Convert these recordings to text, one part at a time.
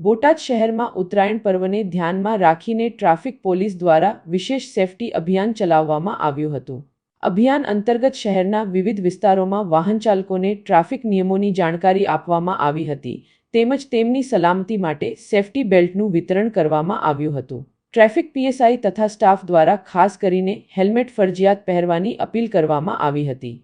બોટાદ શહેરમાં ઉત્તરાયણ પર્વને ધ્યાનમાં રાખીને ટ્રાફિક પોલીસ દ્વારા વિશેષ સેફટી અભિયાન ચલાવવામાં આવ્યું હતું. અભિયાન અંતર્ગત શહેરના વિવિધ વિસ્તારોમાં વાહન ચાલકોને ટ્રાફિક નિયમોની જાણકારી આપવામાં આવી હતી, તેમજ તેમની સલામતી માટે સેફટી બેલ્ટનું વિતરણ કરવામાં આવ્યું હતું. ટ્રાફિક પીએસઆઈ તથા સ્ટાફ દ્વારા ખાસ કરીને હેલ્મેટ ફરજિયાત પહેરવાની અપીલ કરવામાં આવી હતી.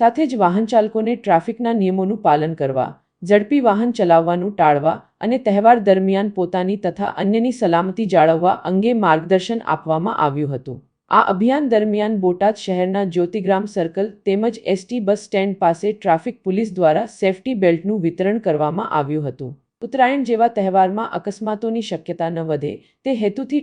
સાથે જ વાહન ચાલકોને ટ્રાફિકના નિયમોનું પાલન કરવા ઝડપી વાહન ચલાવવાનું ટાળવા અને તહેવાર દરમિયાન પોતાની તથા અન્યની સલામતી જાળવવા અંગે માર્ગદર્શન આપવામાં આવ્યું હતું. આ અભિયાન દરમિયાન બોટાદ શહેરના જ્યોતિગ્રામ સર્કલ તેમજ એસટી બસ સ્ટેન્ડ પાસે ટ્રાફિક પોલીસ દ્વારા સેફટી બેલ્ટનું વિતરણ કરવામાં આવ્યું હતું. ઉત્તરાયણ જેવા તહેવારમાં અકસ્માતોની શક્યતા ન વધે તે હેતુથી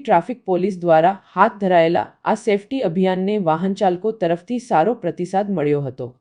ટ્રાફિક પોલીસ દ્વારા હાથ ધરાયેલા આ સેફટી અભિયાનને વાહન ચાલકો તરફથી સારો પ્રતિસાદ મળ્યો હતો.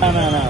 ના ના ના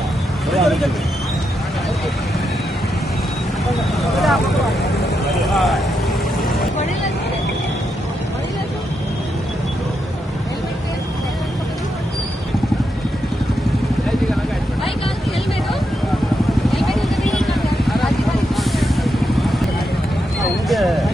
ભાઈ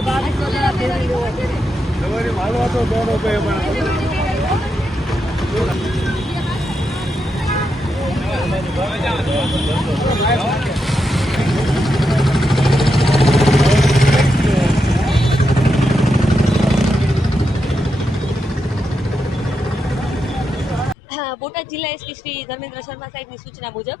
બોટાદ જિલ્લા એસપી શ્રી ધર્મેન્દ્ર શર્મા સાહેબની સૂચના મુજબ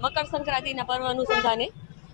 મકર સંક્રાંતિના પર્વ અનુસંધાને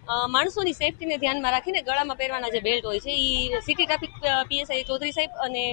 માણસોની સેફટીને ધ્યાનમાં રાખીને ગળામાં પહેરવાના જે બેલ્ટ હોય છે એ સિટી ટ્રાફિક પીએસઆઈ ચૌધરી સાહેબ અને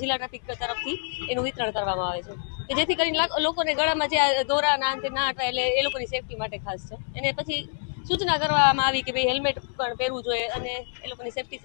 જિલ્લા ટ્રાફિક તરફથી એનું વિતરણ કરવામાં આવે છે. કે જેથી કરીને લોકોને ગળામાં જે દોરા ના અંતે ના અટવાય એટલે એ લોકોની સેફટી માટે ખાસ છે. અને પછી સૂચના કરવામાં આવી કે ભાઈ હેલ્મેટ પણ પહેરવું જોઈએ અને એ લોકોની સેફટી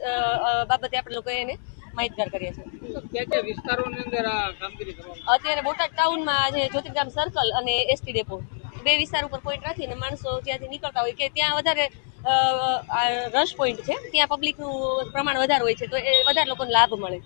બાબતે આપણે લોકોએ એને માહિતગાર કરીએ છીએ અત્યારે બોટાદ ટાઉનમાં આજે જ્યોતિગ્રામ સર્કલ અને એસટી ડેપો બે વિસ્તાર ઉપર પોઈન્ટ રાખીને માણસો ત્યાંથી નીકળતા હોય કે ત્યાં વધારે રશ પોઈન્ટ છે. ત્યાં પબ્લિકનું પ્રમાણ વધારે હોય છે, તો એ વધારે લોકોને લાભ મળે.